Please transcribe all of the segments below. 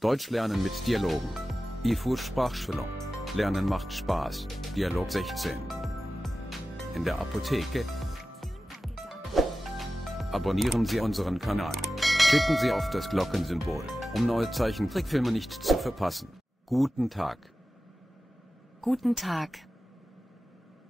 Deutsch lernen mit Dialogen. IFU Sprachschulung. Lernen macht Spaß. Dialog 16. In der Apotheke. Abonnieren Sie unseren Kanal. Klicken Sie auf das Glockensymbol, um neue Zeichentrickfilme nicht zu verpassen. Guten Tag. Guten Tag.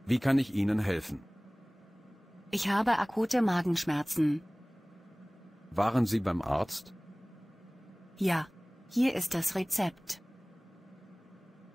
Wie kann ich Ihnen helfen? Ich habe akute Magenschmerzen. Waren Sie beim Arzt? Ja. Hier ist das Rezept.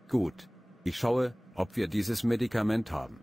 Gut. Ich schaue, ob wir dieses Medikament haben.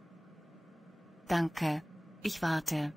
Danke. Ich warte.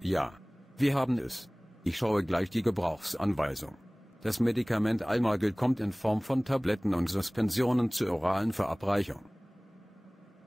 Ja. Wir haben es. Ich schaue gleich die Gebrauchsanweisung. Das Medikament Almagel kommt in Form von Tabletten und Suspensionen zur oralen Verabreichung.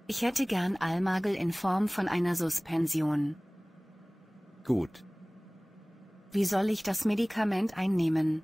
Ich hätte gern Almagel in Form von einer Suspension. Gut. Wie soll ich das Medikament einnehmen?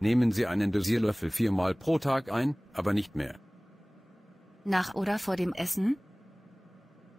Nehmen Sie einen Dosierlöffel viermal pro Tag ein, aber nicht mehr. Nach oder vor dem Essen?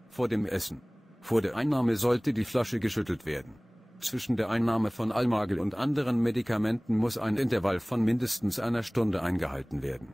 Vor dem Essen. Vor der Einnahme sollte die Flasche geschüttelt werden. Zwischen der Einnahme von Almagel und anderen Medikamenten muss ein Intervall von mindestens einer Stunde eingehalten werden.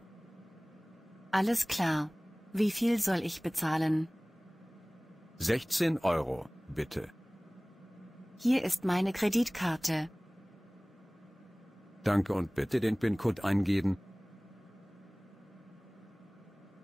Alles klar. Wie viel soll ich bezahlen? 16 Euro, bitte. Hier ist meine Kreditkarte. Danke und bitte den PIN-Code eingeben.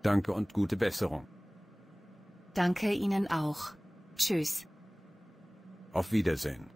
Danke und gute Besserung. Danke Ihnen auch. Tschüss. Auf Wiedersehen.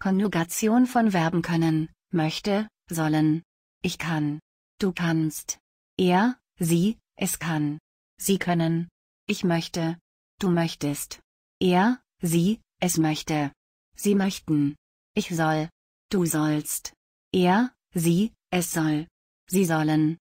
Konjugation von Verben können, möchte, sollen. Ich kann. Du kannst. Er, sie, es kann. Sie können. Ich möchte. Du möchtest. Er, sie, es möchte. Sie möchten. Ich soll. Du sollst. Er, sie, es soll. Sie sollen.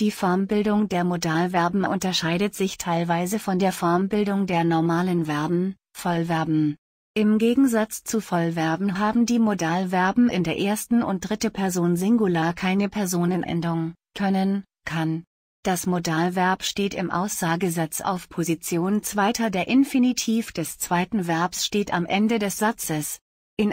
Die Formbildung der Modalverben unterscheidet sich teilweise von der Formbildung der normalen Verben, Vollverben. Im Gegensatz zu Vollverben haben die Modalverben in der ersten und dritte Person Singular keine Personenendung, können, kann. Das Modalverb steht im Aussagesatz auf Position zweiter der Infinitiv des zweiten Verbs steht am Ende des Satzes. In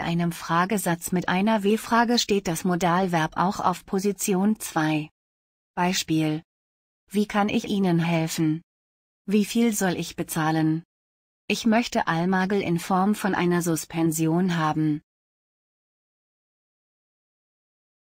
einem Fragesatz mit einer W-Frage steht das Modalverb auch auf Position 2. Beispiel. Wie kann ich Ihnen helfen? Wie viel soll ich bezahlen? Ich möchte Almagel in Form von einer Suspension haben.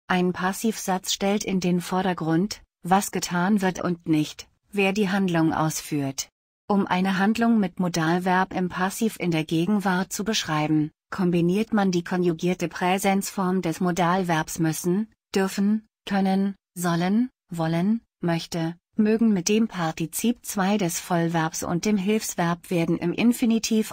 Ein Passivsatz stellt in den Vordergrund, was getan wird und nicht, wer die Handlung ausführt. Um eine Handlung mit Modalverb im Passiv in der Gegenwart zu beschreiben, kombiniert man die konjugierte Präsenzform des Modalverbs müssen, dürfen, können, sollen, wollen, möchte, mögen mit dem Partizip 2 des Vollverbs und dem Hilfsverb werden im Infinitiv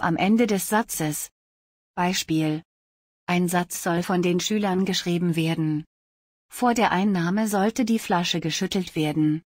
am Ende des Satzes. Beispiel. Ein Satz soll von den Schülern geschrieben werden. Vor der Einnahme sollte die Flasche geschüttelt werden.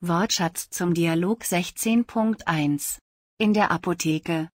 Wortschatz zum Dialog 16.1 In der Apotheke.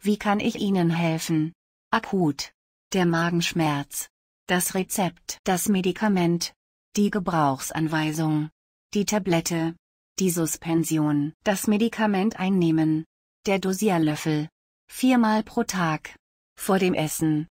Wie kann ich Ihnen helfen? Akut. Der Magenschmerz. Das Rezept. Das Medikament. Die Gebrauchsanweisung die Tablette, die Suspension, das Medikament einnehmen, der Dosierlöffel, viermal pro Tag, vor dem Essen,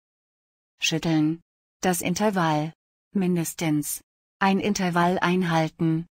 schütteln, das Intervall, mindestens, ein Intervall einhalten.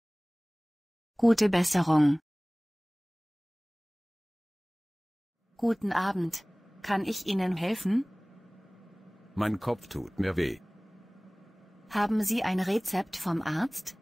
Gute Besserung. Guten Abend, kann ich Ihnen helfen? Mein Kopf tut mir weh. Haben Sie ein Rezept vom Arzt?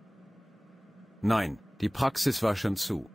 Nein, die Praxis war schon zu.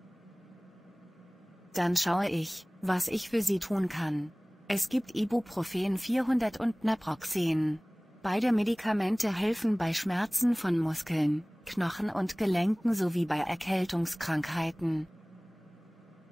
Dann schaue ich, was ich für Sie tun kann. Es gibt Ibuprofen 400 und Naproxen. Beide Medikamente helfen bei Schmerzen von Muskeln, Knochen und Gelenken sowie bei Erkältungskrankheiten.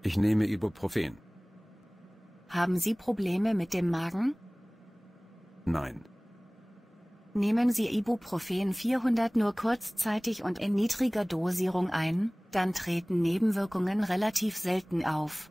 Ich nehme Ibuprofen. Haben Sie Probleme mit dem Magen? Nein. Nehmen Sie Ibuprofen 400 nur kurzzeitig und in niedriger Dosierung ein, dann treten Nebenwirkungen relativ selten auf.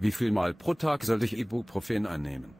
Wie viel Mal pro Tag sollte ich Ibuprofen einnehmen?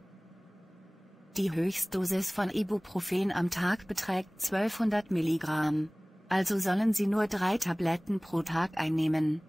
Die Höchstdosis von Ibuprofen am Tag beträgt 1200 Milligramm. Also sollen Sie nur drei Tabletten pro Tag einnehmen.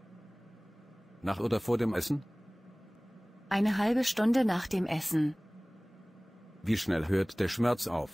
Nach oder vor dem Essen? Eine halbe Stunde nach dem Essen. Wie schnell hört der Schmerz auf?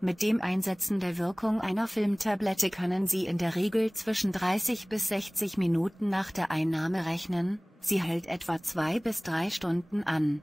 Mit dem Einsetzen der Wirkung einer Filmtablette können Sie in der Regel zwischen 30 bis 60 Minuten nach der Einnahme rechnen, sie hält etwa zwei bis drei Stunden an.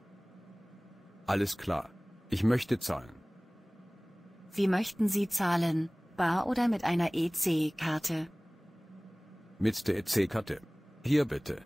Alles klar. Ich möchte zahlen. Wie möchten Sie zahlen, bar oder mit einer EC-Karte? Mit der EC-Karte. Hier bitte.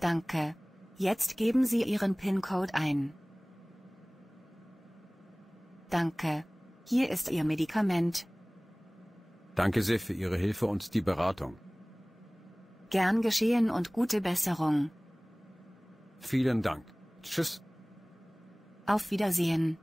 Danke. Jetzt geben Sie Ihren PIN-Code ein. Danke. Hier ist Ihr Medikament. Danke sehr für Ihre Hilfe und die Beratung. Gern geschehen und gute Besserung. Vielen Dank. Tschüss. Auf Wiedersehen.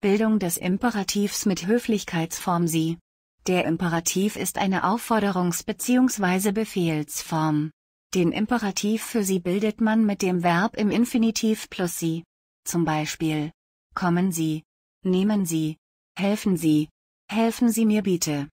Bildung des Imperativs mit Höflichkeitsform Sie. Der Imperativ ist eine Aufforderungs- bzw. Befehlsform. Den Imperativ für Sie bildet man mit dem Verb im Infinitiv plus Sie. Zum Beispiel. Kommen Sie. Nehmen Sie. Helfen Sie. Helfen Sie mir bitte.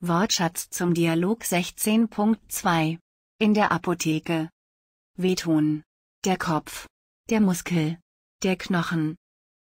Wortschatz zum Dialog 16.2. In der Apotheke. Wehtun. Der Kopf. Der Muskel. Der Knochen.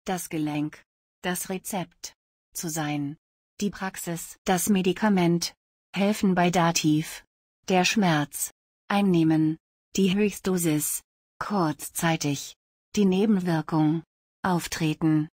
Das Gelenk. Das Rezept. Zu sein. Die Praxis. Das Medikament. Helfen bei Dativ. Der Schmerz. Einnehmen. Die Höchstdosis. Kurzzeitig. Die Nebenwirkung. Auftreten.